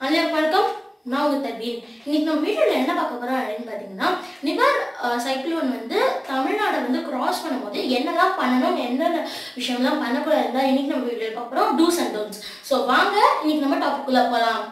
அனைவருக்கும் வணக்கம். நான் உங்கள் தர்பீன். இன்னைக்கு நம்ம வீடியோவில் என்ன பார்க்க போகிறோம் அப்படின்னு பார்த்தீங்கன்னா நிவர் சைக்ளோன் வந்து தமிழ்நாடை வந்து கிராஸ் பண்ணும்போது என்னெல்லாம் பண்ணணும் என்னென்ன விஷயம்லாம் பண்ணக்கூடாது தான் இன்னைக்கு நம்ம வீடியோவில் பார்க்குறோம் டூஸ் அண்ட் டோன்ஸ் ஸோ வாங்க இன்னைக்கு நம்ம டாபிக்குள்ளே போகலாம்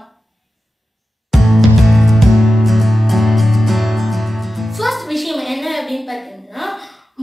ஃபர்ஸ்ட் விஷயம் என்ன அப்படின்னு பார்த்தீங்கன்னா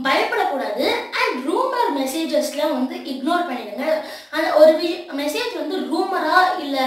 பயப்படக்கூடாது அண்ட் ரூமர் மெசேஜஸ்லாம் வந்து இக்னோர் பண்ணிடுங்க. அந்த ஒரு விஷ மெசேஜ் வந்து ரூமரா இல்லை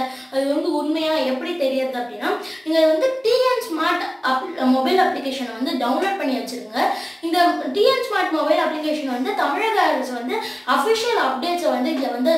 உண்மையா எப்படி தெரியுது அப்படின்னா நீங்கள் வந்து டிஎன் ஸ்மார்ட் அப் மொபைல் அப்ளிகேஷனை வந்து டவுன்லோட் பண்ணி வச்சிருங்க. இந்த டிஎன் ஸ்மார்ட் மொபைல் அப்ளிகேஷன் வந்து தமிழக அரசு வந்து அஃபிஷியல் அப்டேட்ஸை வந்து இதில் வந்து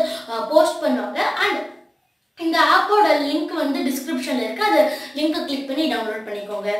போஸ்ட் பண்ணுவாங்க. அண்ட் இந்த ஆப்போட லிங்க் வந்து டிஸ்கிரிப்ஷனில் இருக்குது அது லிங்க்கை கிளிக் பண்ணி டவுன்லோட் பண்ணிக்கோங்க.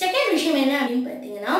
செகண்ட் விஷயம் என்ன அப்படின்னு பார்த்தீங்கன்னா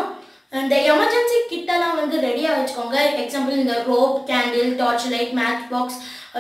இந்த எமர்ஜென்சி கிட்டெல்லாம் வந்து ரெடியாக வச்சுக்கோங்க. எக்ஸாம்பிள் இந்த rope candle torch light match box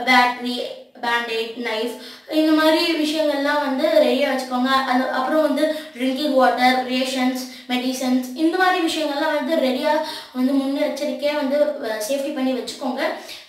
battery bandaid knife இந்த மாதிரி விஷயங்கள்லாம் வந்து ரெடியாக வச்சுக்கோங்க. அது அப்புறம் வந்து ட்ரிங்கிங் வாட்டர் ரேஷன்ஸ் மெடிசன்ஸ் இந்த மாதிரி விஷயங்கள்லாம் வந்து ரெடியாக வந்து முன்னெச்சரிக்கையாக வந்து சேஃப்டி பண்ணி வச்சுக்கோங்க.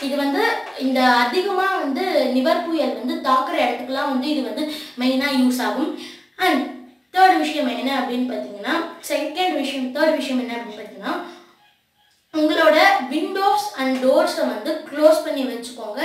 இது வந்து இந்த அதிகமாக வந்து நிவர் புயல் வந்து தாக்குற இடத்துக்குலாம் வந்து இது வந்து மெயினாக யூஸ் ஆகும். அண்ட் தேர்ட் விஷயம் என்ன அப்படின்னு பார்த்தீங்கன்னா செகண்ட் விஷயம் தேர்ட் விஷயம் என்ன அப்படின்னு பார்த்தீங்கன்னா உங்களோட விண்டோஸ் அண்ட் டோர்ஸை வந்து க்ளோஸ் பண்ணி வச்சுக்கோங்க.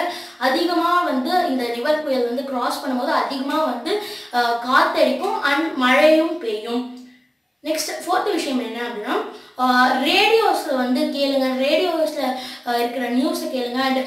அதிகமாக வந்து இந்த ரிவர் புயல் வந்து க்ராஸ் பண்ணும்போது அதிகமாக வந்து காத்தடிக்கும் அண்ட் மழையும் பெய்யும். நெக்ஸ்ட் ஃபோர்த் விஷயம் என்ன அப்படின்னா ரேடியோஸில் வந்து கேளுங்க. ரேடியோஸில் இருக்கிற நியூஸை கேளுங்க. அண்ட்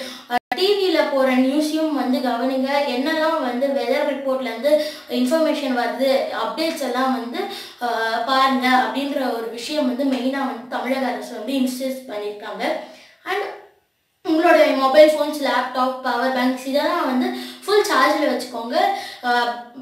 டிவியில் போகிற நியூஸையும் வந்து கவனிங்க. என்னெல்லாம் வந்து வெதர் ரிப்போர்ட்லேருந்து இன்ஃபர்மேஷன் வருது அப்டேட்ஸ் எல்லாம் வந்து பாருங்க. அப்படின்ற ஒரு விஷயம் வந்து மெயினாக வந்து தமிழக அரசு வந்து இன்ஸ்டியூஸ் பண்ணியிருக்காங்க. அண்ட் உங்களுடைய mobile phones laptop power banks இதெல்லாம் வந்து ஃபுல் சார்ஜில் வச்சுக்கோங்க.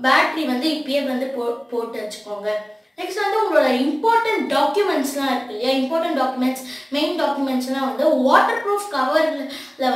பேட்ரி வந்து இப்பயே வந்து போ போட்டு வச்சுக்கோங்க. நெக்ஸ்ட் வந்து உங்களோட இம்பார்ட்டன்ட் டாக்குமெண்ட்ஸ்லாம் இருக்கு இல்லையா? இம்பார்ட்டன்ட் டாக்குமெண்ட்ஸ் மெயின் டாக்குமெண்ட்ஸ்லாம் வந்து வாட்டர் ப்ரூஃப் கவரில்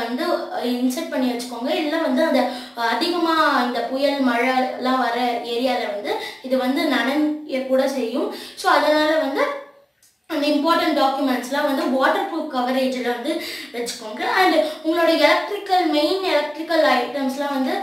வந்து இன்செர்ட் பண்ணி வச்சுக்கோங்க. இல்லை வந்து அந்த அதிகமாக இந்த புயல் மழைலாம் வர ஏரியாவில் வந்து இது வந்து நனைய கூட செய்யும். ஸோ அதனால் வந்து வந்து இம்பார்ட்டன்ட் டாக்குமெண்ட்ஸ்லாம் வந்து வாட்டர் ப்ரூஃப் கவரேஜில் வந்து வச்சுக்கோங்க. அண்ட் உங்களோட எலக்ட்ரிக்கல் மெயின் எலக்ட்ரிக்கல் ஐட்டம்ஸ்லாம் வந்து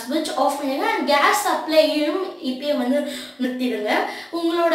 ஸ்விட்ச் ஆஃப் பண்ணிடுங்க. அண்ட் கேஸ் சப்ளையும் இப்பயே வந்து நிறுத்திடுங்க. உங்களோட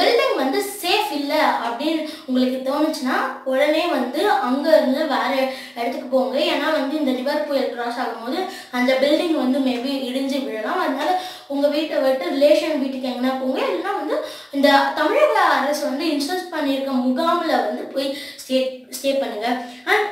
பில்டிங் வந்து சேஃப் இல்லை அப்படின்னு உங்களுக்கு தோணுச்சுன்னா உடனே வந்து அங்கே இருந்து வேறு இடத்துக்கு போங்க. ஏன்னா வந்து இந்த ரிவர் புயல் கிராஸ் ஆகும்போது அந்த பில்டிங் வந்து மேபி இடிஞ்சு விழலாம். அதனால உங்கள் வீட்டை விட்டு ரிலேஷன் வீட்டுக்கு எங்கன்னா போங்க. இல்லைன்னா வந்து இந்த தமிழக அரசு வந்து இன்சூரன்ஸ் பண்ணியிருக்க முகாமில் வந்து போய் ஸ்டே ஸ்டே பண்ணுங்க. அண்ட்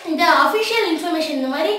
இந்த அஃபிஷியல் இன்ஃபர்மேஷன் இந்த மாதிரி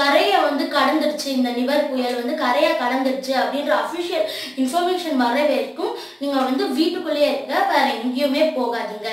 கரையை வந்து கடந்துருச்சு இந்த நிவர் புயல் வந்து கரையை கடந்துருச்சு அப்படின்ற அஃபிஷியல் இன்ஃபர்மேஷன் வர வரைக்கும் நீங்கள் வந்து வீட்டுக்குள்ளேயே இருக்க வேற எங்கேயுமே போகாதீங்க.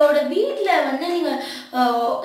உங்களோட வீட்டில் வந்து நீங்கள்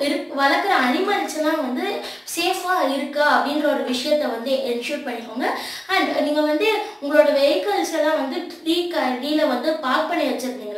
இரு வளர்க்குற அனிமல்ஸ் எல்லாம் வந்து சேஃபாக இருக்கா அப்படின்ற ஒரு விஷயத்த வந்து என்ஷூர் பண்ணிக்கோங்க. அண்ட் நீங்கள் வந்து உங்களோட வெஹிக்கல்ஸ் எல்லாம் வந்து ட்ரீ கடியில் வந்து பார்க் பண்ணி வச்சுருக்கீங்க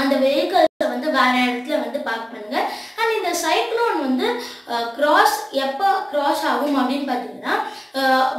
அந்த வெஹிக்கல்ஸை வந்து வேற இடத்துல வந்து பார்க் பண்ணுங்க. அண்ட் இந்த சைக்ளோன் வந்து கிராஸ் எப்போ கிராஸ் ஆகும் அப்படின்னு பார்த்தீங்கன்னா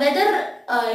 வெதர்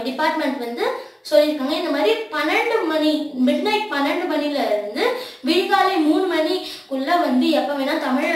டிபார்ட்மெண்ட் வந்து சொல்லியிருக்காங்க. இந்த மாதிரி பன்னெண்டு மணி மிட் நைட் பன்னெண்டு மணில இருந்து விடிகாலை மூணு மணிக்குள்ள வந்து எப்போ வேணா தமிழ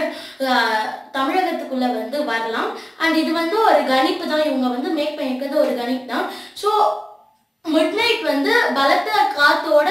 தமிழகத்துக்குள்ள வந்து வரலாம். அண்ட் இது வந்து ஒரு கணிப்பு தான். இவங்க வந்து மேக் பண்ணியிருக்கிறது ஒரு கணிப்பு தான். ஸோ மிட் நைட் வந்து பலத்த காத்தோட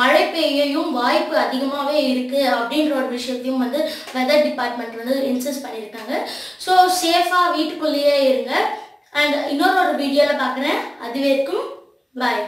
மழை பெய்யையும் வாய்ப்பு அதிகமாகவே இருக்குது அப்படின்ற ஒரு விஷயத்தையும் வந்து வெதர் டிபார்ட்மெண்ட் வந்து இன்சிஸ்ட் பண்ணியிருக்காங்க. ஸோ சேஃபாக வீட்டுக்குள்ளேயே இருங்க. அண்ட் இன்னொரு ஒரு வீடியோவில் பார்க்குறேன் அது வரைக்கும் பாய்